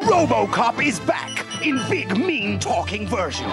RoboCop is back in big, mean talking version.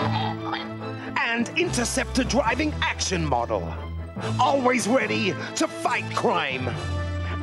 And interceptor driving action model. Always ready to fight crime.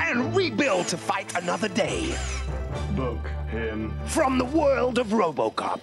And rebuild to fight another day. Book him. From the world of RoboCop.